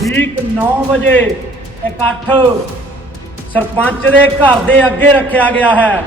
ਠੀਕ 9 ਵਜੇ ਇਕੱਠ ਸਰਪੰਚ ਦੇ ਘਰ ਦੇ ਅੱਗੇ ਰੱਖਿਆ ਗਿਆ ਹੈ।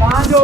ਤਾਂ ਜੋ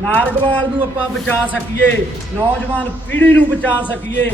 ਨਾਰਗਵਾਲ ਨੂੰ ਆਪਾਂ ਬਚਾ ਸਕੀਏ, ਨੌਜਵਾਨ ਪੀੜ੍ਹੀ ਨੂੰ ਬਚਾ ਸਕੀਏ।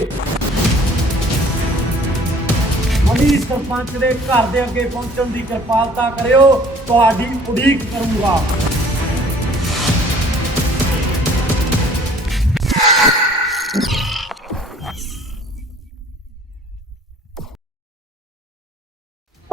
ਮਨੀ ਸਰਪੰਚ ਦੇ ਘਰ ਦੇ ਅੱਗੇ ਪਹੁੰਚਣ ਦੀ ਕਿਰਪਾਲਤਾ ਕਰਿਓ, ਤੁਹਾਡੀ ਉਡੀਕ ਕਰੂੰਗਾ।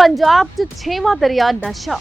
ਪੰਜਾਬ 'ਚ ਛੇਵਾਂ ਦਰਿਆ ਨਸ਼ਾ,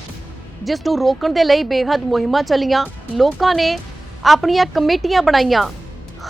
ਜਿਸ ਨੂੰ ਰੋਕਣ ਦੇ ਲਈ ਬੇਹੱਦ ਮੁਹਿੰਮਾਂ ਚੱਲੀਆਂ। ਲੋਕਾਂ ਨੇ ਆਪਣੀਆਂ ਕਮੇਟੀਆਂ ਬਣਾਈਆਂ।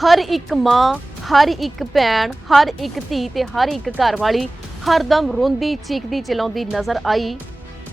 ਹਰ ਇੱਕ ਮਾਂ, ਹਰ ਇੱਕ ਭੈਣ, ਹਰ ਇੱਕ ਧੀ ਤੇ ਹਰ ਇੱਕ ਘਰ ਵਾਲੀ ਹਰਦਮ ਰੋਂਦੀ, ਚੀਕਦੀ, ਚਲਾਉਂਦੀ ਨਜ਼ਰ ਆਈ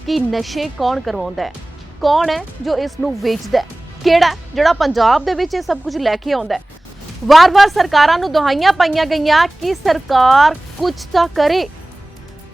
ਕਿ ਨਸ਼ੇ ਕੌਣ ਕਰਵਾਉਂਦਾ ਹੈ? ਕੌਣ ਹੈ ਜੋ ਇਸ ਨੂੰ ਵੇਚਦਾ ਹੈ? ਕਿਹੜਾ ਜਿਹੜਾ ਪੰਜਾਬ ਦੇ ਵਿੱਚ ਇਹ ਸਭ ਕੁਝ ਲੈ ਕੇ ਆਉਂਦਾ ਹੈ? ਵਾਰ-ਵਾਰ ਸਰਕਾਰਾਂ ਨੂੰ ਦੁਹਾਈਆਂ ਪਾਈਆਂ ਗਈਆਂ ਕਿ ਸਰਕਾਰ ਕੁਝ ਤਾਂ ਕਰੇ।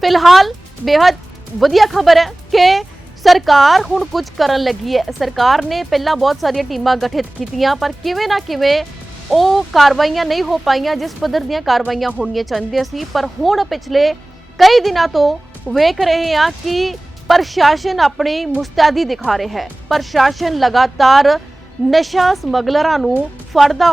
ਫਿਲਹਾਲ ਬੇहद ਵਧੀਆ ਖਬਰ ਹੈ ਕਿ ਸਰਕਾਰ ਹੁਣ ਕੁਝ ਕਰਨ ਲੱਗੀ ਹੈ। ਸਰਕਾਰ ਨੇ ਪਹਿਲਾਂ ਬਹੁਤ ਸਾਰੀਆਂ ਟੀਮਾਂ ਗਠਿਤ ਕੀਤੀਆਂ, ਪਰ ਕਿਵੇਂ ਨਾ ਕਿਵੇਂ ਉਹ ਕਾਰਵਾਈਆਂ ਨਹੀਂ ਹੋ ਪਾਈਆਂ, ਜਿਸ ਪੱਧਰ ਦੀਆਂ ਕਾਰਵਾਈਆਂ ਹੋਣੀਆਂ ਚਾਹੀਦੀਆਂ ਸੀ। ਪਰ ਹੁਣ ਪਿਛਲੇ ਕਈ ਦਿਨਾਂ ਤੋਂ ਵੇਖ ਰਹੇ ਹਾਂ ਕਿ ਪ੍ਰਸ਼ਾਸਨ ਆਪਣੀ ਮੁਸਤੈਦੀ ਦਿਖਾ ਰਿਹਾ ਹੈ। ਪ੍ਰਸ਼ਾਸਨ ਲਗਾਤਾਰ ਨਸ਼ਾ ਸਮਗਲਰਾਂ ਨੂੰ ਫੜਦਾ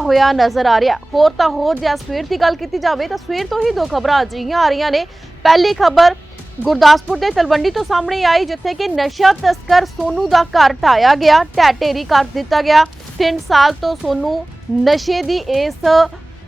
ਹੋਇਆ ਨਜ਼ਰ ਆ ਰਿਹਾ। ਹੋਰ ਤਾਂ ਹੋਰ, ਜੇ ਸਵੇਰ ਦੀ ਗੱਲ ਕੀਤੀ ਜਾਵੇ ਤਾਂ ਸਵੇਰ ਤੋਂ ਹੀ ਦੋ ਖਬਰਾਂ ਅਜਿਹੀਆਂ ਆ ਰਹੀਆਂ ਨੇ। ਪਹਿਲੀ ਖਬਰ ਗੁਰਦਾਸਪੁਰ ਦੇ ਤਲਵੰਡੀ ਤੋਂ ਸਾਹਮਣੇ ਆਈ, ਜਿੱਥੇ ਕਿ ਨਸ਼ਾ ਤਸਕਰ ਸੋਨੂ ਦਾ ਘਰ ਢਾਇਆ ਗਿਆ, ਢਹਿ ਕਰ ਦਿੱਤਾ ਗਿਆ। 3 ਸਾਲ ਤੋਂ ਸੋਨੂ ਨਸ਼ੇ ਦੀ ਇਸ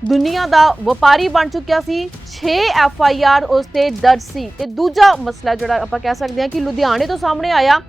ਦੁਨੀਆ ਦਾ ਵਪਾਰੀ ਬਣ ਚੁੱਕਿਆ ਸੀ। 6 ਐਫ ਆਈ ਆਰ ਉਸ ਤੇ ਦਰਜ ਸੀ। ਤੇ ਦੂਜਾ ਮਸਲਾ ਜਿਹੜਾ ਆਪਾਂ ਕਹਿ ਸਕਦੇ ਹਾਂ ਕਿ ਲੁਧਿਆਣੇ ਤੋਂ ਸਾਹਮਣੇ ਆਇਆ,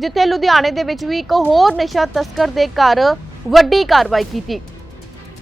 ਜਿੱਥੇ ਲੁਧਿਆਣੇ ਦੇ ਵਿੱਚ ਵੀ ਇੱਕ ਹੋਰ ਨਸ਼ਾ ਤਸਕਰ ਦੇ ਘਰ ਵੱਡੀ ਕਾਰਵਾਈ ਕੀਤੀ।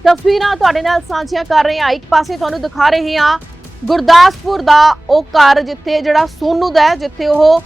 ਤਸਵੀਰਾਂ ਤੁਹਾਡੇ ਨਾਲ ਸਾਂਝੀਆਂ ਕਰ ਰਹੇ ਹਾਂ। ਇੱਕ ਪਾਸੇ ਤੁਹਾਨੂੰ ਦਿਖਾ ਰਹੇ ਹਾਂ ਗੁਰਦਾਸਪੁਰ ਦਾ ਉਹ ਘਰ ਜਿੱਥੇ ਜਿਹੜਾ ਸੋਨੂ ਦਾ ਹੈ, ਜਿੱਥੇ ਉਹ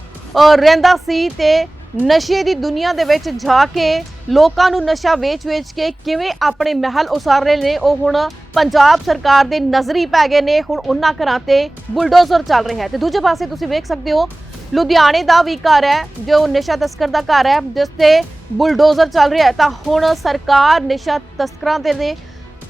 ਰਹਿੰਦਾ ਸੀ ਤੇ ਨਸ਼ੇ ਦੀ ਦੁਨੀਆ ਦੇ ਵਿੱਚ ਜਾ ਕੇ ਲੋਕਾਂ ਨੂੰ ਨਸ਼ਾ ਵੇਚ-ਵੇਚ ਕੇ ਕਿਵੇਂ ਆਪਣੇ ਮਹਿਲ ਉਸਾਰ ਰਹੇ ਨੇ, ਉਹ ਹੁਣ ਪੰਜਾਬ ਸਰਕਾਰ ਦੇ ਨਜ਼ਰੀ ਪੈ ਗਏ ਨੇ, ਹੁਣ ਉਹਨਾਂ ਘਰਾਂ ਤੇ ਬੁਲਡੋਜ਼ਰ ਚੱਲ ਰਿਹਾ ਹੈ। ਤੇ ਦੂਜੇ ਪਾਸੇ ਤੁਸੀਂ ਵੇਖ ਸਕਦੇ ਹੋ, ਲੁਧਿਆਣੇ ਦਾ ਵੀ ਘਰ ਹੈ, ਜੋ ਨਸ਼ਾ ਤਸਕਰ ਦਾ ਘਰ ਹੈ, ਜਿਸ ਤੇ ਬੁਲਡੋਜ਼ਰ ਚੱਲ ਰਿਹਾ ਹੈ। ਤਾਂ ਹੁਣ ਸਰਕਾਰ ਨਸ਼ਾ ਤਸਕਰਾਂ ਤੇ ਨੇ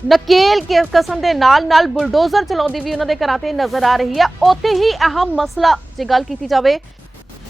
ਨਕੇਲ ਕੇ ਕਸਮ ਦੇ ਨਾਲ ਨਾਲ ਬੁਲਡੋਜ਼ਰ ਚਲਾਉਂਦੀ ਵੀ ਉਹਨਾਂ ਦੇ ਘਰਾਂ ਤੇ ਨਜ਼ਰ ਆ ਰਹੀ ਹੈ ਉੱਥੇ ਹੀ ਅਹਿਮ ਮਸਲਾ ਜੇ ਗੱਲ ਕੀਤੀ ਜਾਵੇ,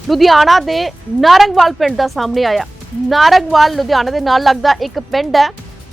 ਲੁਧਿਆਣਾ ਦੇ ਨਾਰੰਗਵਾਲ ਪਿੰਡ ਦਾ ਸਾਹਮਣੇ ਆਇਆ। ਨਾਰੰਗਵਾਲ ਲੁਧਿਆਣਾ ਦੇ ਨਾਲ ਲੱਗਦਾ ਇੱਕ ਪਿੰਡ ਹੈ,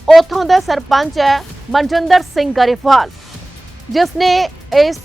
ਉੱਥੋਂ ਦਾ ਸਰਪੰਚ ਹੈ ਮਨਜਿੰਦਰ ਸਿੰਘ ਗਰੇਵਾਲ ਜਿਸ ਨੇ ਇਸ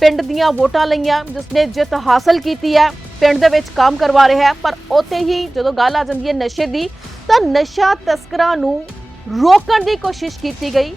ਪਿੰਡ ਦੀਆਂ ਵੋਟਾਂ ਲਈਆਂ ਜਿਸ ਨੇ ਜਿੱਤ ਹਾਸਲ ਕੀਤੀ ਹੈ, ਪਿੰਡ ਦੇ ਵਿੱਚ ਕੰਮ ਕਰਵਾ ਰਿਹਾ ਹੈ। ਪਰ ਉੱਥੇ ਹੀ ਜਦੋਂ ਗੱਲ ਆ ਜਾਂਦੀ ਹੈ ਨਸ਼ੇ ਦੀ, ਤਾਂ ਨਸ਼ਾ ਤਸਕਰਾਂ ਨੂੰ ਰੋਕਣ ਦੀ ਕੋਸ਼ਿਸ਼ ਕੀਤੀ ਗਈ।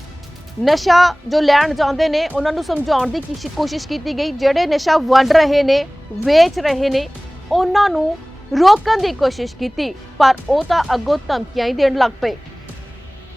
ਨਸ਼ਾ ਜੋ ਲੈਣ ਜਾਂਦੇ ਨੇ, ਉਹਨਾਂ ਨੂੰ ਸਮਝਾਉਣ ਦੀ ਕਿਸ਼- ਕੋਸ਼ਿਸ਼ ਕੀਤੀ ਗਈ। ਜਿਹੜੇ ਨਸ਼ਾ ਵੰਡ ਰਹੇ ਨੇ, ਵੇਚ ਰਹੇ ਨੇ, ਉਹਨਾਂ ਨੂੰ ਰੋਕਣ ਦੀ ਕੋਸ਼ਿਸ਼ ਕੀਤੀ, ਪਰ ਉਹ ਤਾਂ ਅੱਗੋਂ ਧਮਕੀਆਂ ਹੀ ਦੇਣ ਲੱਗ ਪਏ।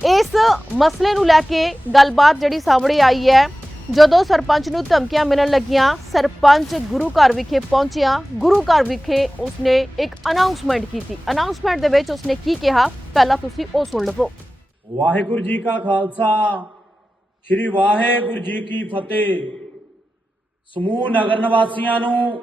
ਇਸ ਮਸਲੇ ਨੂੰ ਲੈ ਕੇ ਗੱਲਬਾਤ ਜਿਹੜੀ ਸਾਹਮਣੇ ਆਈ ਹੈ, ਜਦੋਂ ਸਰਪੰਚ ਨੂੰ ਧਮਕੀਆਂ ਮਿਲਣ ਲੱਗੀਆਂ, ਸਰਪੰਚ ਗੁਰੂ ਘਰ ਵਿਖੇ ਪਹੁੰਚਿਆ। ਗੁਰੂ ਘਰ ਵਿਖੇ ਉਸਨੇ ਇੱਕ ਅਨਾਉਂਸਮੈਂਟ ਕੀਤੀ। ਅਨਾਉਂਸਮੈਂਟ ਦੇ ਵਿੱਚ ਉਸਨੇ ਕੀ ਕਿਹਾ? ਪਹਿਲਾਂ ਤੁਸੀਂ ਉਹ ਸੁਣ ਲਵੋ। ਵਾਹਿਗੁਰੂ ਜੀ ਕਾ ਖਾਲਸਾ, ਸ੍ਰੀ ਵਾਹਿਗੁਰੂ ਜੀ ਕੀ ਫਤਿਹ। ਸਮੂਹ ਨਗਰ ਨਿਵਾਸੀਆਂ ਨੂੰ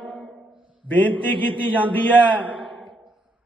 ਬੇਨਤੀ ਕੀਤੀ ਜਾਂਦੀ ਹੈ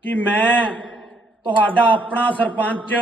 ਕਿ ਮੈਂ ਤੁਹਾਡਾ ਆਪਣਾ ਸਰਪੰਚ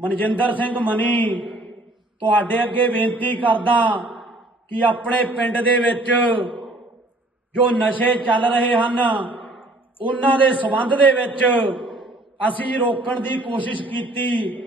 ਮਨਜਿੰਦਰ ਸਿੰਘ ਮਨੀ ਤੁਹਾਡੇ ਅੱਗੇ ਬੇਨਤੀ ਕਰਦਾ ਕਿ ਆਪਣੇ ਪਿੰਡ ਦੇ ਵਿੱਚ ਜੋ ਨਸ਼ੇ ਚੱਲ ਰਹੇ ਹਨ, ਉਹਨਾਂ ਦੇ ਸਬੰਧ ਦੇ ਵਿੱਚ ਅਸੀਂ ਰੋਕਣ ਦੀ ਕੋਸ਼ਿਸ਼ ਕੀਤੀ।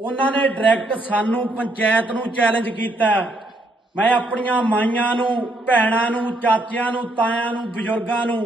ਉਹਨਾਂ ਨੇ ਡਾਇਰੈਕਟ ਸਾਨੂੰ ਪੰਚਾਇਤ ਨੂੰ ਚੈਲੰਜ ਕੀਤਾ। ਮੈਂ ਆਪਣੀਆਂ ਮਾਈਆਂ ਨੂੰ, ਭੈਣਾਂ ਨੂੰ, ਚਾਚਿਆਂ ਨੂੰ, ਤਾਇਆਂ ਨੂੰ, ਬਜ਼ੁਰਗਾਂ ਨੂੰ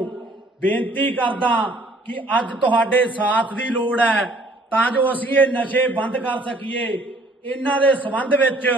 ਬੇਨਤੀ ਕਰਦਾ ਕਿ ਅੱਜ ਤੁਹਾਡੇ ਸਾਥ ਦੀ ਲੋੜ ਹੈ ਤਾਂ ਜੋ ਅਸੀਂ ਇਹ ਨਸ਼ੇ ਬੰਦ ਕਰ ਸਕੀਏ। ਇਹਨਾਂ ਦੇ ਸੰਬੰਧ ਵਿੱਚ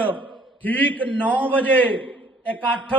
ਠੀਕ 9 ਵਜੇ ਇਕੱਠ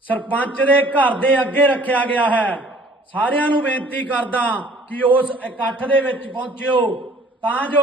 ਸਰਪੰਚ ਦੇ ਘਰ ਦੇ ਅੱਗੇ ਰੱਖਿਆ ਗਿਆ ਹੈ। ਸਾਰਿਆਂ ਨੂੰ ਬੇਨਤੀ ਕਰਦਾ ਕਿ ਉਸ ਇਕੱਠ ਦੇ ਵਿੱਚ ਪਹੁੰਚਿਓ। ਤਾਂ ਜੋ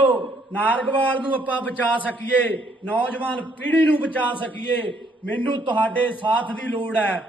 ਨਾਰਗਵਾਲ ਨੂੰ ਆਪਾਂ ਬਚਾ ਸਕੀਏ ਨੌਜਵਾਨ ਪੀੜ੍ਹੀ ਨੂੰ ਬਚਾ ਸਕੀਏ ਮੈਨੂੰ ਤੁਹਾਡੇ ਸਾਥ ਦੀ ਲੋੜ ਹੈ।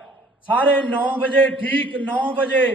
ਸਾਰੇ 9 ਵਜੇ ਠੀਕ 9 ਵਜੇ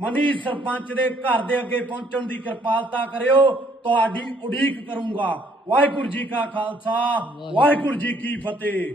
ਮਨੀ ਸਰਪੰਚ ਦੇ ਘਰ ਦੇ ਅੱਗੇ ਪਹੁੰਚਣ ਦੀ ਕਿਰਪਾਲਤਾ ਕਰਿਓ ਤੁਹਾਡੀ ਉਡੀਕ ਕਰੂੰਗਾ। ਵਾਹਿਗੁਰੂ ਜੀ ਕਾ ਖਾਲਸਾ ਵਾਹਿਗੁਰੂ। ਜੀ ਕੀ ਫਤਿਹ।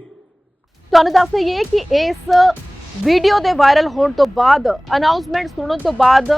ਤੁਹਾਨੂੰ ਦੱਸ ਦਈਏ ਕਿ ਇਸ ਵੀਡੀਓ ਦੇ ਵਾਇਰਲ ਹੋਣ ਤੋਂ ਬਾਅਦ ਅਨਾਉਂਸਮੈਂਟ ਸੁਣਨ ਤੋਂ ਬਾਅਦ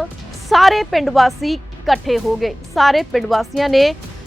ਸਾਰੇ ਪਿੰਡ ਵਾਸੀ ਇਕੱਠੇ ਹੋ ਗਏ। ਸਾਰੇ ਪਿੰਡ ਵਾਸੀਆਂ ਨੇ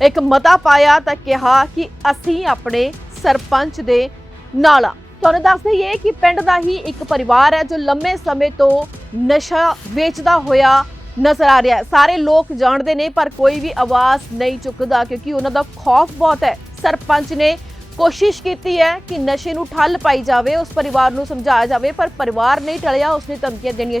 ਇੱਕ ਮਤਾ ਪਾਇਆ ਤਾਂ ਕਿਹਾ ਕਿ ਅਸੀਂ ਆਪਣੇ ਸਰਪੰਚ ਦੇ ਨਾਲ। ਆ ਤੁਹਾਨੂੰ ਦੱਸ ਦਈਏ ਕਿ ਪਿੰਡ ਦਾ ਹੀ ਇੱਕ ਪਰਿਵਾਰ ਹੈ ਜੋ ਲੰਮੇ ਸਮੇਂ ਤੋਂ ਨਸ਼ਾ ਵੇਚਦਾ ਹੋਇਆ ਨਜ਼ਰ ਆ ਰਿਹਾ ਸਾਰੇ ਲੋਕ ਜਾਣਦੇ ਨੇ ਪਰ ਕੋਈ ਵੀ ਆਵਾਜ਼ ਨਹੀਂ ਚੁੱਕਦਾ ਕਿਉਂਕਿ ਉਹਨਾਂ ਦਾ ਖੌਫ ਬਹੁਤ ਹੈ। ਸਰਪੰਚ ਨੇ ਕੋਸ਼ਿਸ਼ ਕੀਤੀ ਹੈ ਕਿ ਨਸ਼ੇ ਨੂੰ ਠੱਲ ਪਾਈ ਜਾਵੇ, ਉਸ ਪਰਿਵਾਰ ਨੂੰ ਸਮਝਾਇਆ ਜਾਵੇ, ਪਰ ਪਰਿਵਾਰ ਨਹੀਂ ਟਲਿਆ। ਉਸਨੇ ਧਮਕੀਆਂ ਦੇਣੀਆਂ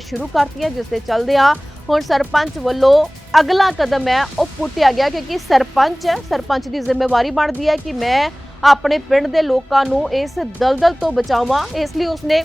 ਸ਼ੁਰੂ ਕਰਤੀਆਂ, ਜਿਸ ਦੇ ਚੱਲਦਿਆਂ ਹੁਣ ਸਰਪੰਚ ਵੱਲੋਂ ਅਗਲਾ ਕਦਮ ਹੈ, ਉਹ ਪੁੱਟਿਆ ਗਿਆ ਕਿਉਂਕਿ ਸਰਪੰਚ ਹੈ, ਸਰਪੰਚ ਦੀ ਜ਼ਿੰਮੇਵਾਰੀ ਬਣਦੀ ਹੈ ਕਿ ਮੈਂ ਆਪਣੇ ਪਿੰਡ ਦੇ ਲੋਕਾਂ ਨੂੰ ਇਸ ਦਲਦਲ ਤੋਂ ਬਚਾਵਾਂ, ਇਸ ਲਈ ਉਸਨੇ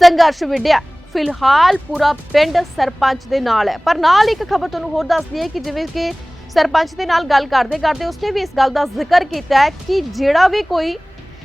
ਸੰਘਰਸ਼ ਵਿੱਢਿਆ। ਫਿਲਹਾਲ ਪੂਰਾ ਪਿੰਡ ਸਰਪੰਚ ਦੇ ਨਾਲ ਹੈ। ਪਰ ਨਾਲ ਇੱਕ ਖਬਰ ਤੁਹਾਨੂੰ ਹੋਰ ਦੱਸਦੀ ਹੈ ਕਿ ਜਿਵੇਂ ਕਿ ਸਰਪੰਚ ਦੇ ਨਾਲ ਗੱਲ ਕਰਦੇ ਕਰਦੇ ਉਸਨੇ ਵੀ ਇਸ ਗੱਲ ਦਾ ਜ਼ਿਕਰ ਕੀਤਾ ਹੈ ਕਿ ਜਿਹੜਾ ਵੀ ਕੋਈ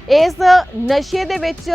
ਇਸ ਨਸ਼ੇ ਦੇ ਵਿੱਚ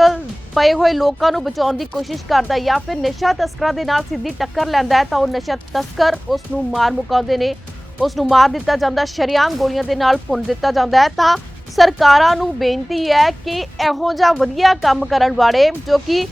ਪਏ ਹੋਏ ਲੋਕਾਂ ਨੂੰ ਬਚਾਉਣ ਦੀ ਕੋਸ਼ਿਸ਼ ਕਰਦਾ ਜਾਂ ਫਿਰ ਨਸ਼ਾ ਤਸਕਰਾਂ ਦੇ ਨਾਲ ਸਿੱਧੀ ਟੱਕਰ ਲੈਂਦਾ ਹੈ ਤਾਂ ਉਹ ਨਸ਼ਾ ਤਸਕਰ ਉਸ ਨੂੰ ਮਾਰ ਮੁਕਾਉਂਦੇ ਨੇ। ਉਸ ਨੂੰ ਮਾਰ ਦਿੱਤਾ ਜਾਂਦਾ, ਸ਼ਰੇਆਮ ਗੋਲੀਆਂ ਦੇ ਨਾਲ ਭੁੰਨ ਦਿੱਤਾ ਜਾਂਦਾ ਹੈ। ਤਾਂ ਸਰਕਾਰਾਂ ਨੂੰ ਬੇਨਤੀ ਹੈ ਕਿ ਇਹੋ ਜਿਹਾ ਵਧੀਆ ਕੰਮ ਕਰਨ ਵਾਲੇ ਜੋ ਕਿ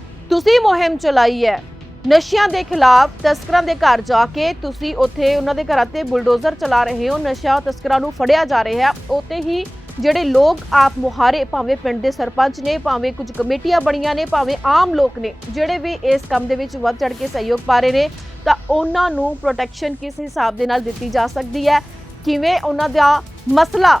ਤੁਸੀਂ ਮੁਹਿੰਮ ਚਲਾਈ ਹੈ, ਨਸ਼ਿਆਂ ਦੇ ਖਿਲਾਫ ਤਸਕਰਾਂ ਦੇ ਘਰ ਜਾ ਕੇ ਤੁਸੀਂ ਉੱਥੇ ਉਹਨਾਂ ਦੇ ਘਰਾਂ ਤੇ ਬੁਲਡੋਜ਼ਰ ਚਲਾ ਰਹੇ ਹੋ, ਨਸ਼ਾ ਤਸਕਰਾਂ ਨੂੰ ਫੜਿਆ ਜਾ ਰਿਹਾ ਹੈ ਉੱਥੇ ਹੀ ਜਿਹੜੇ ਲੋਕ ਆਪ ਮੁਹਾਰੇ, ਭਾਵੇਂ ਪਿੰਡ ਦੇ ਸਰਪੰਚ ਨੇ, ਭਾਵੇਂ ਕੁਝ ਕਮੇਟੀਆਂ ਬਣੀਆਂ ਨੇ, ਭਾਵੇਂ ਆਮ ਲੋਕ ਨੇ, ਜਿਹੜੇ ਵੀ ਇਸ ਕੰਮ ਦੇ ਵਿੱਚ ਵੱਧ ਚੜ ਕੇ ਸਹਿਯੋਗ ਪਾ ਰਹੇ ਨੇ, ਤਾਂ ਉਹਨਾਂ ਨੂੰ ਪ੍ਰੋਟੈਕਸ਼ਨ ਕਿਸ ਹਿਸਾਬ ਦੇ ਨਾਲ ਦਿੱਤੀ ਜਾ ਸਕਦੀ ਹੈ? ਕਿਵੇਂ ਉਹਨਾਂ ਦਾ ਮਸਲਾ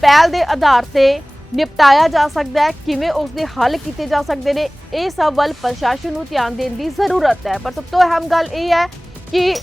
ਪਹਿਲ ਦੇ ਆਧਾਰ ਤੇ ਨਿਪਟਾਇਆ ਜਾ ਸਕਦਾ ਹੈ? ਕਿਵੇਂ ਉਸ ਦੇ ਹੱਲ ਕੀਤੇ ਜਾ ਸਕਦੇ ਨੇ? ਇਹ ਸਭ ਵੱਲ ਪ੍ਰਸ਼ਾਸਨ ਨੂੰ ਧਿਆਨ ਦੇਣ ਦੀ ਜ਼ਰੂਰਤ ਹੈ। ਪਰ ਸਭ ਤੋਂ ਅਹਿਮ ਗੱਲ ਇਹ ਹੈ ਕਿ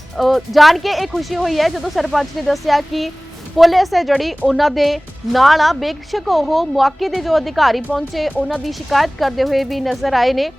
ਜਾਣ ਕੇ ਇਹ ਖੁਸ਼ੀ ਹੋਈ ਹੈ ਜਦੋਂ ਸਰਪੰਚ ਨੇ ਦੱਸਿਆ ਕਿ ਪੁਲਿਸ ਹੈ ਜਿਹੜੀ ਉਹਨਾਂ ਦੇ ਨਾਲ ਆ। ਬੇਸ਼ੱਕ ਉਹ ਮੌਕੇ ਦੇ ਜੋ ਅਧਿਕਾਰੀ ਪਹੁੰਚੇ, ਉਹਨਾਂ ਦੀ ਸ਼ਿਕਾਇਤ ਕਰਦੇ ਹੋਏ ਵੀ ਨਜ਼ਰ ਆਏ ਨੇ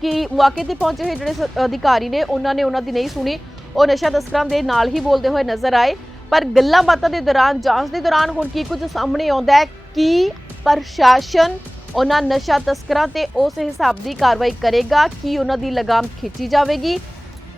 ਕਿ ਮੌਕੇ ਤੇ ਪਹੁੰਚੇ ਹੋਏ ਜਿਹੜੇ ਅਧਿਕਾਰੀ ਨੇ, ਉਹਨਾਂ ਨੇ ਉਹਨਾਂ ਦੀ ਨਹੀਂ ਸੁਣੀ। ਉਹ ਨਸ਼ਾ ਤਸਕਰਾਂ ਦੇ ਨਾਲ ਹੀ ਬੋਲਦੇ ਹੋਏ ਨਜ਼ਰ ਆਏ। ਪਰ ਗੱਲਾਂ ਬਾਤਾਂ ਦੇ ਦੌਰਾਨ, ਜਾਂਚ ਦੇ ਦੌਰਾਨ ਹੁਣ ਕੀ ਕੁਝ ਸਾਹਮਣੇ ਆਉਂਦਾ ਹੈ, ਕਿ ਪ੍ਰਸ਼ਾਸਨ ਉਹਨਾਂ ਨਸ਼ਾ ਤਸਕਰਾਂ ਤੇ ਉਸ ਹਿਸਾਬ ਦੀ ਕਾਰਵਾਈ ਕਰੇਗਾ, ਕਿ ਉਹਨਾਂ ਦੀ ਲਗਾਮ ਖਿੱਚੀ ਜਾਵੇਗੀ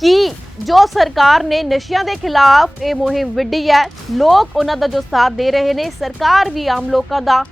ਕਿ ਜੋ ਸਰਕਾਰ ਨੇ ਨਸ਼ਿਆਂ ਦੇ ਖਿਲਾਫ ਇਹ ਮੁਹਿੰਮ ਵਿੱਢੀ ਹੈ, ਲੋਕ ਉਹਨਾਂ ਦਾ ਜੋ ਸਾਥ ਦੇ ਰਹੇ ਨੇ, ਸਰਕਾਰ ਵੀ ਆਮ ਲੋਕਾਂ ਦਾ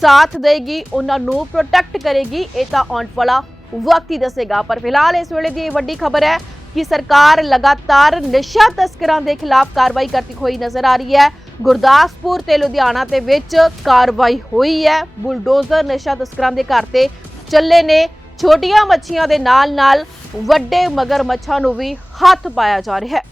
ਸਾਥ ਦੇਗੀ, ਉਹਨਾਂ ਨੂੰ ਪ੍ਰੋਟੈਕਟ ਕਰੇਗੀ, ਇਹ ਤਾਂ ਆਉਣ ਵਾਲਾ ਵਕਤ ਹੀ ਦੱਸੇਗਾ। ਪਰ ਫਿਲਹਾਲ ਇਸ ਵੇਲੇ ਦੀ ਇਹ ਵੱਡੀ ਖਬਰ ਹੈ ਕਿ ਸਰਕਾਰ ਲਗਾਤਾਰ ਨਸ਼ਾ ਤਸਕਰਾਂ ਦੇ ਖਿਲਾਫ ਕਾਰਵਾਈ ਕਰਦੀ ਹੋਈ ਨਜ਼ਰ ਆ ਰਹੀ ਹੈ। ਗੁਰਦਾਸਪੁਰ ਤੇ ਲੁਧਿਆਣਾ ਦੇ ਵਿੱਚ ਕਾਰਵਾਈ ਹੋਈ ਹੈ। ਬੁਲਡੋਜ਼ਰ ਨਸ਼ਾ ਤਸਕਰਾਂ ਦੇ ਘਰ ਤੇ ਚੱਲੇ ਨੇ। ਛੋਟੀਆਂ ਮੱਛੀਆਂ ਦੇ ਨਾਲ-ਨਾਲ ਵੱਡੇ ਮਗਰਮੱਛਾਂ ਨੂੰ ਵੀ ਹੱਥ ਪਾਇਆ ਜਾ ਰਿਹਾ ਹੈ।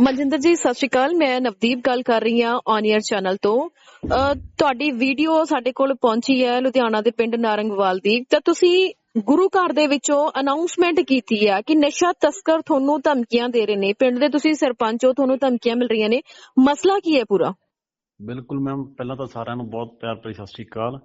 ਮਨਜਿੰਦਰ ਜੀ ਸਤਿ ਸ਼੍ਰੀ ਅਕਾਲ। ਮੈਂ ਨਵਦੀਪ ਗੱਲ ਕਰ ਰਹੀ ਹਾਂ ਔਨ 에ਅਰ ਚੈਨਲ ਤੋਂ ਤੁਹਾਡੀ ਵੀਡੀਓ ਸਾਡੇ ਕੋਲ ਪਹੁੰਚੀ ਹੈ ਲੁਧਿਆਣਾ ਦੇ ਪਿੰਡ ਨਾਰੰਗਵਾਲ ਦੀ। ਤਾਂ ਤੁਸੀਂ ਗੁਰੂ ਘਰ ਦੇ ਵਿੱਚੋਂ ਅਨਾਉਂਸਮੈਂਟ ਕੀਤੀ ਹੈ ਕਿ ਨਸ਼ਾ ਤਸਕਰ ਤੁਹਾਨੂੰ ਧਮਕੀਆਂ ਦੇ ਰਹੇ ਨੇ। ਪਿੰਡ ਦੇ ਤੁਸੀਂ ਸਰਪੰਚ ਹੋ ਤੁਹਾਨੂੰ ਧਮਕੀਆਂ ਮਿਲ ਰਹੀਆਂ ਨੇ। ਮਸਲਾ ਕੀ ਹੈ ਪੂਰਾ? ਬਿਲਕੁਲ ਮੈਮ ਪਹਿਲਾਂ ਤਾਂ ਸਾਰਿਆਂ ਨੂੰ ਬਹੁਤ ਪਿਆਰ ਭਰੀ ਸਤਿ ਸ਼੍ਰੀ ਅਕਾਲ।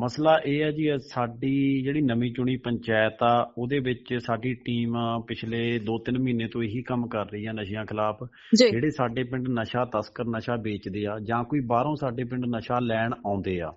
ਮਸਲਾ ਇਹ ਹੈ ਜੀ ਸਾਡੀ ਜਿਹੜੀ ਨਵੀਂ ਚੁਣੀ ਪੰਚਾਇਤ ਆ ਉਹਦੇ ਵਿੱਚ ਸਾਡੀ ਟੀਮ ਪਿਛਲੇ 2-3 ਮਹੀਨੇ ਤੋਂ ਇਹੀ ਕੰਮ ਕਰ ਰਹੀ ਆ ਨਸ਼ਿਆਂ ਖਿਲਾਫ ਜਿਹੜੇ ਸਾਡੇ ਪਿੰਡ ਨਸ਼ਾ ਤਸਕਰ ਨਸ਼ਾ ਵੇਚਦੇ ਆ ਜਾਂ ਕੋਈ ਬਾਹਰੋਂ ਸਾਡੇ ਪਿੰਡ ਨਸ਼ਾ ਲੈਣ ਆਉਂਦੇ ਆ।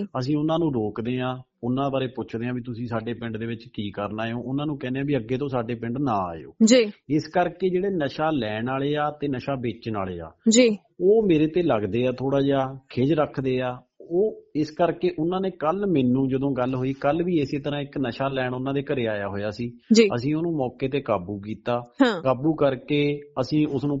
ਅਸੀਂ ਉਹਨਾਂ ਨੂੰ ਰੋਕਦੇ ਆ ਉਹਨਾਂ ਬਾਰੇ ਪੁੱਛਦੇ ਆ ਵੀ ਤੁਸੀਂ ਸਾਡੇ ਪਿੰਡ ਦੇ ਵਿੱਚ ਕੀ ਕਰਨ ਆਏ ਹੋ ਉਹਨਾਂ ਨੂੰ ਕਹਿੰਦੇ ਆ ਵੀ ਅੱਗੇ ਤੋਂ ਸਾਡੇ ਪਿੰਡ ਨਾ ਆਇਓ। ਜੀ। ਇਸ ਕਰਕੇ ਜਿਹੜੇ ਨਸ਼ਾ ਲੈਣ ਵਾਲੇ ਆ ਤੇ ਨਸ਼ਾ ਵੇਚਣ ਵਾਲੇ ਆ ਜੀ। ਉਹ ਮੇਰੇ ਤੇ ਲੱਗਦੇ ਆ ਥੋੜਾ ਜਿਹਾ ਖਿਜ ਰੱਖਦੇ ਆ ਉਹ ਇਸ ਕਰਕੇ ਉਹਨਾਂ ਨੇ ਕੱਲ ਮੈਨੂੰ ਜਦੋਂ ਗੱਲ ਹੋਈ ਕੱਲ ਵੀ ਇਸੇ ਤਰ੍ਹਾਂ ਇੱਕ ਨਸ਼ਾ ਲੈਣ ਉਹਨਾਂ ਦੇ ਘਰੇ ਆਇਆ ਹੋਇਆ ਸੀ। ਅਸੀਂ ਉਹਨੂੰ ਮੌਕੇ ਤੇ ਕਾਬੂ ਕੀਤਾ। ਕਾਬੂ ਕਰਕੇ ਅਸੀਂ ਉਸ ਨੂੰ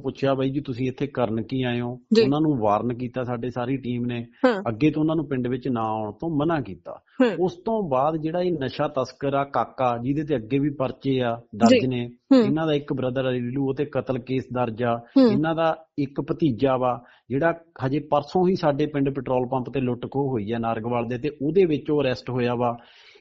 ਪੁੱਛਿਆ ਬਾਈ ਜੀ ਤੁਸੀਂ ਇੱਥੇ ਕਰਨ ਕੀ ਆਏ ਹੋ। ਉਹਨਾਂ ਨੂੰ ਵਾਰਨ ਕੀਤਾ ਸਾਡੇ ਸਾਰੀ ਟੀਮ ਨੇ। ਅੱਗੇ ਤੋਂ ਉਹਨਾਂ ਨੂੰ ਪਿੰਡ ਵਿੱਚ ਨਾ ਆਉਣ ਤੋਂ ਮਨਾ ਕੀਤਾ। ਉਸ ਤੋਂ ਬਾਅਦ ਜਿਹੜਾ ਇਹ ਨਸ਼ਾ ਤਸਕਰ ਆ ਕਾਕਾ ਜਿਹਦੇ ਤੇ ਅੱਗੇ ਵੀ ਪਰਚੇ ਆ ਦਰਜ। ਨੇ। ਇਹਨਾਂ ਦਾ ਇੱਕ ਬ੍ਰਦਰ ਰੀਲੂ ਉਹ ਤੇ ਕਤਲ ਕੇਸ ਦਰਜ ਆ। ਇਹਨਾਂ ਦਾ ਇੱਕ ਭਤੀਜਾ ਵਾ ਜਿਹੜਾ ਹਜੇ ਪਰਸੋਂ ਹੀ ਸਾਡੇ ਪਿੰਡ ਪੈਟਰੋਲ ਪੰਪ ਤੇ ਲੁੱਟ ਖੋਹ ਹੋਈ ਆ ਨਾਰਗਵਾਲ ਦੇ ਤੇ ਉਹਦੇ ਵਿੱਚ ਉਹ ਅਰੈਸਟ ਹੋਇਆ ਵਾ।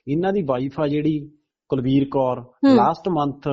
ਇਹਨਾਂ ਦੀ ਵਾਈਫ ਆ ਜਿਹੜੀ ਕੁਲਵੀਰ ਕੌਰ। ਲਾਸਟ ਮੰਥ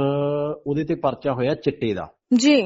ਉਹਦੇ ਤੇ ਪਰਚਾ ਹੋਇਆ ਚਿੱਟੇ ਦਾ। ਜੀ।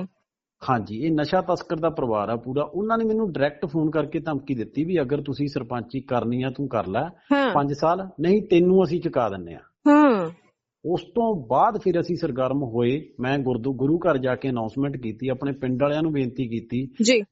ਹਾਂਜੀ ਇਹ ਨਸ਼ਾ ਤਸਕਰ ਦਾ ਪਰਿਵਾਰ ਆ ਪੂਰਾ। ਉਹਨਾਂ ਨੇ ਮੈਨੂੰ ਡਾਇਰੈਕਟ ਫੋਨ ਕਰਕੇ ਧਮਕੀ ਦਿੱਤੀ ਵੀ ਅਗਰ ਤੁਸੀਂ ਸਰਪੰਚੀ ਕਰਨੀ ਆ ਤੂੰ ਕਰ ਲੈ। ਹਾਂ। 5 ਸਾਲ ਨਹੀਂ ਤੈਨੂੰ ਅਸੀਂ ਚੁਕਾ ਦਿੰਨੇ ਆ। ਹਾਂ। ਉਸ ਤੋਂ ਬਾਅਦ ਫਿਰ ਅਸੀਂ ਸਰਗਰਮ ਹੋਏ। ਮੈਂ ਗੁਰਦੂ ਗੁਰੂ ਘਰ ਜਾ ਕੇ ਅਨਾਉਂਸਮੈਂਟ ਕੀਤੀ ਆਪਣੇ ਪਿੰਡ ਵਾਲਿਆਂ ਨੂੰ ਬੇਨਤੀ ਕੀਤੀ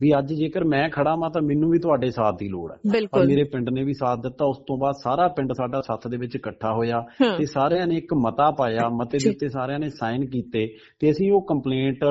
ਵੀ ਅੱਜ ਜੇਕਰ ਮੈਂ ਖੜਾ ਮਾਂ ਤਾਂ ਮੈਨੂੰ ਵੀ ਤੁਹਾਡੇ ਸਾਥ ਦੀ ਲੋੜ ਹੈ। ਪਰ ਮੇਰੇ ਪਿੰਡ ਨੇ ਵੀ ਸਾਥ ਦਿੱਤਾ। ਉਸ ਤੋਂ ਬਾਅਦ ਸਾਰਾ ਪਿੰਡ ਸਾਡਾ ਸੱਥ ਦੇ ਵਿੱਚ ਇਕੱਠਾ ਹੋਇਆ ਤੇ ਸਾਰਿਆਂ ਨੇ ਇੱਕ ਮਤਾ ਪਾਇਆ ਮਤੇ ਦੇ ਜੀ। ਉੱਤੇ ਸਾਰਿਆਂ ਨੇ ਸਾਈਨ ਕੀਤੇ ਤੇ ਅਸੀਂ ਉਹ ਕੰਪਲੇਂਟ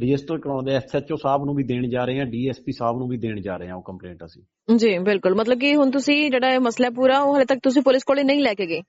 ਰਜਿਸਟਰ ਕਰਾਉਂਦੇ ਐਸਐਚਓ ਸਾਹਿਬ ਨੂੰ ਵੀ ਦੇਣ ਜਾ ਰਹੇ ਹਾਂ ਡੀਐਸਪੀ ਸਾਹਿਬ ਨੂੰ ਵੀ ਦੇਣ ਜਾ ਰਹੇ ਹਾਂ ਉਹ ਕੰਪਲੇਂਟ ਅਸੀਂ। ਜੀ ਬਿਲਕੁਲ। ਮਤਲਬ ਕਿ ਹੁਣ ਤੁਸੀਂ ਜਿਹੜਾ ਇਹ ਮਸਲਾ ਪੂਰਾ ਉਹ ਹਲੇ ਤੱਕ ਤੁਸੀਂ ਪੁਲਿਸ ਕੋਲੇ ਨਹੀਂ ਲੈ ਕੇ ਗਏ?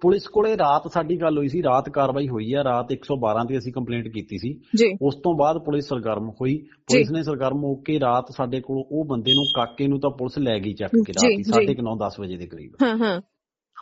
ਪੁਲਿਸ ਕੋਲੇ ਰਾਤ ਸਾਡੀ ਗੱਲ ਹੋਈ ਸੀ ਰਾਤ ਕਾਰਵਾਈ ਹੋਈ ਆ ਰਾਤ 112 ਤੇ ਅਸੀਂ ਕੰਪਲੇਂਟ ਕੀਤੀ ਸੀ। ਉਸ ਤੋਂ ਬਾਅਦ ਪੁਲਿਸ ਸਰਗਰਮ ਹੋਈ। ਪੁਲਿਸ ਨੇ ਸਰਗਰਮ ਹੋ ਕੇ ਰਾਤ ਸਾਡੇ ਕੋਲ ਉਹ ਬੰਦੇ ਨੂੰ ਕਾਕੇ ਨੂੰ ਤਾਂ ਪੁਲਿਸ ਲੈ ਗਈ ਚੱਕ ਕੇ ਰਾਤੀ ਜੀ। ਸਾਢੇ ਕੁ ਨੌ 10 ਵਜੇ ਦੇ ਕਰੀਬ। ਹਾਂ ਹਾਂ।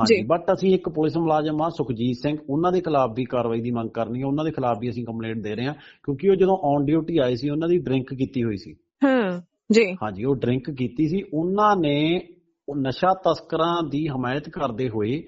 ਹਾਂਜੀ। ਬਟ ਅਸੀਂ ਇੱਕ ਪੁਲਿਸ ਮੁਲਾਜ਼ਮ ਆ ਸੁਖਜੀਤ ਸਿੰਘ ਉਹਨਾਂ ਦੇ ਖਿਲਾਫ ਵੀ ਕਾਰਵਾਈ ਦੀ ਮੰਗ ਕਰਨੀ ਹੈ ਉਹਨਾਂ ਦੇ ਖਿਲਾਫ ਵੀ ਅਸੀਂ ਕੰਪਲੇਂਟ ਦੇ ਰਹੇ ਹਾਂ ਕਿਉਂਕਿ ਉਹ ਜਦੋਂ ਔਨ ਡਿਊਟੀ ਆਏ ਸੀ ਉਹਨਾਂ ਦੀ ਡਰਿੰਕ ਕੀਤੀ ਹੋਈ ਸੀ। ਹੂੰ ਜੀ। ਹਾਂਜੀ ਉਹ ਡਰਿੰਕ ਕੀਤੀ ਸੀ ਉਹਨਾਂ ਨੇ ਉਹ ਨਸ਼ਾ ਤਸਕਰਾਂ ਦੀ ਹਮਾਇਤ ਕਰਦੇ ਹੋਏ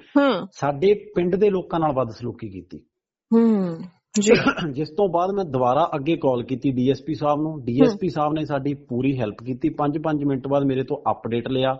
ਸਾਡੇ ਪਿੰਡ ਦੇ ਲੋਕਾਂ ਨਾਲ ਬਦਸਲੂਕੀ ਕੀਤੀ। ਹੂੰ ਜੀ। ਜਿਸ ਤੋਂ ਬਾਅਦ ਮੈਂ ਦੁਬਾਰਾ ਅੱਗੇ ਕਾਲ ਕੀਤੀ ਡੀਐਸਪੀ ਸਾਹਿਬ ਨੂੰ। ਡੀਐਸਪੀ ਸਾਹਿਬ ਨੇ ਸਾਡੀ ਪੂਰੀ ਹੈਲਪ ਕੀਤੀ। 5-5 ਮਿੰਟ ਬਾਅਦ ਮੇਰੇ ਤੋਂ ਅਪਡੇਟ ਲਿਆ।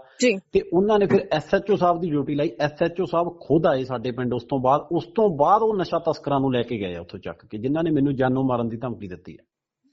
ਤੇ ਉਹਨਾਂ ਨੇ ਫਿਰ ਐਸਐਚਓ ਸਾਹਿਬ ਦੀ ਡਿਊਟੀ ਲਈ। ਐਸਐਚਓ ਸਾਹਿਬ ਖੁਦ ਆਏ ਸਾਡੇ ਪਿੰਡ। ਉਸ ਤੋਂ ਬਾਅਦ ਉਸ ਤੋਂ ਬਾਅਦ ਉਹ ਨਸ਼ਾ ਤਸਕਰਾਂ ਨੂੰ ਲੈ ਕੇ ਗਏ ਉੱਥੋਂ ਚੱਕ ਕੇ ਜਿਨ੍ਹਾਂ ਨੇ ਮੈਨੂੰ ਜਾਨੋਂ ਮਾਰਨ ਦੀ ਧਮਕੀ ਦਿੱਤੀ ਹੈ।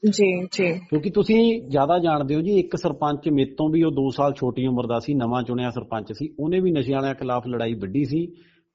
ਜੀ ਜੀ। ਕਿਉਂਕਿ ਤੁਸੀਂ ਜ਼ਿਆਦਾ ਜਾਣਦੇ ਹੋ ਜੀ ਇੱਕ ਸਰਪੰਚ ਮੇਤੋਂ ਵੀ ਉਹ 2 ਸਾਲ ਛੋਟੀ ਉਮਰ ਦਾ ਸੀ ਨਵਾਂ ਚੁਣਿਆ ਸਰਪੰਚ ਸੀ ਉਹਨੇ ਵੀ ਨਸ਼ੇ ਵਾਲਿਆਂ ਖਿਲਾਫ ਲੜਾਈ ਵਿੱਢੀ ਸੀ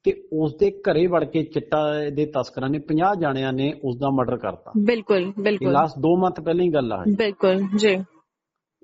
ਤੇ ਉਸ ਦੇ ਘਰੇ ਵੜ ਕੇ ਚਿੱਟਾ ਦੇ ਤਸਕਰਾਂ ਨੇ 50 ਜਾਣਿਆਂ ਨੇ ਉਸ ਦਾ ਮਰਡਰ ਕਰਤਾ। ਬਿਲਕੁਲ ਬਿਲਕੁਲ। ਲਾਸਟ 2 ਮੰਥ ਪਹਿਲਾਂ ਹੀ ਗੱਲ ਆ ਇਹ। ਬਿਲਕੁਲ ਜੀ।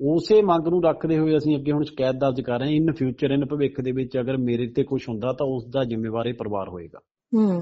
ਉਸੇ ਮੰਗ ਨੂੰ ਰੱਖਦੇ ਹੋਏ ਅਸੀਂ ਅੱਗੇ ਹੁਣ ਸ਼ਿਕਾਇਤ ਦਰਜ ਕਰ ਰਹੇ ਹਾਂ ਇਨ ਫਿਊਚਰ ਇਨ ਭਵਿੱਖ ਦੇ ਵਿੱਚ ਅਗਰ ਮੇਰੇ ਤੇ ਕੁਝ ਹੁੰਦਾ ਤਾਂ ਉਸ ਦਾ ਜ਼ਿੰਮੇਵਾਰ ਇਹ ਪਰਿਵਾਰ ਹੋਏਗਾ। ਹੂੰ।